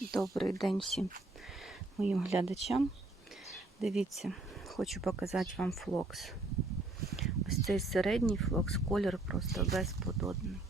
Добрий день всім моїм глядачам. Дивіться, хочу показати вам флокс. Ось цей середній флокс, колір просто безподобний.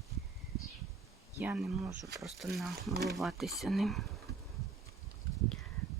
Я не можу просто намилуватися ним.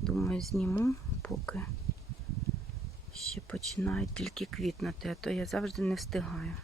Думаю, зніму, поки ще починає тільки квітнути, а то я завжди не встигаю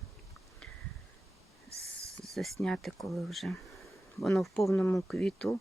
засняти, коли вже воно в повному квіту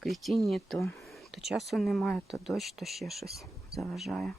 квітінні, то, то часу немає, то дощ, то ще щось заважає.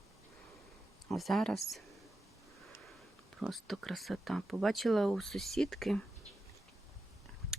А зараз просто красота. Побачила у сусідки,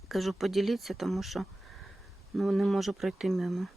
кажу, поділіться, тому що ну, не можу пройти мимо.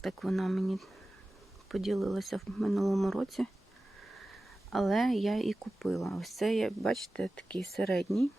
Так вона мені поділилася в минулому році. Але я і купила. Ось це, бачите, такий середній.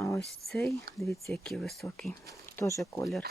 А ось цей, дивіться, який високий, теж колір.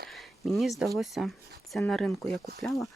Мені здалося, це на ринку я купляла.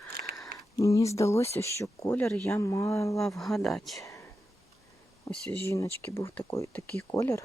Мені здалося, що колір я мала вгадати. Ось у жіночки був такий, такий колір.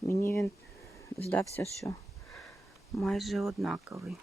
Мені він здався, що майже однаковий.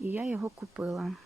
І я його купила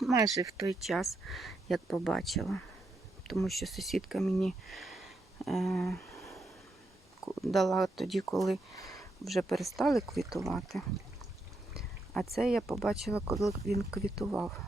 майже в той час, як побачила. Тому що сусідка мені е, дала тоді, коли вже перестали квітувати. А це я побачила, коли він квітував.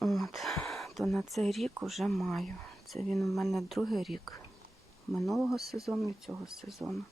От, то на цей рік вже маю. Це він у мене другий рік минулого сезону і цього сезону.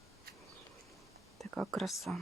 Така краса.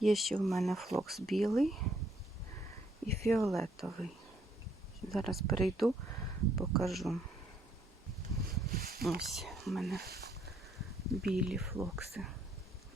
Є ще в мене флокс білий і фіолетовий. Зараз перейду, покажу. Ось у мене білі флокси,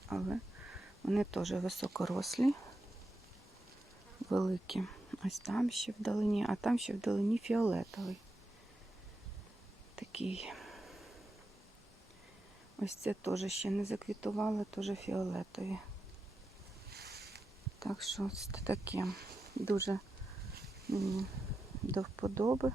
але вони теж високорослі, великі. Ось там ще вдалині, а там ще вдалині фіолетовий. Такий. Ось це теж ще не заквітувало, теж фіолетові. Так що ось таке дуже мені до вподоби.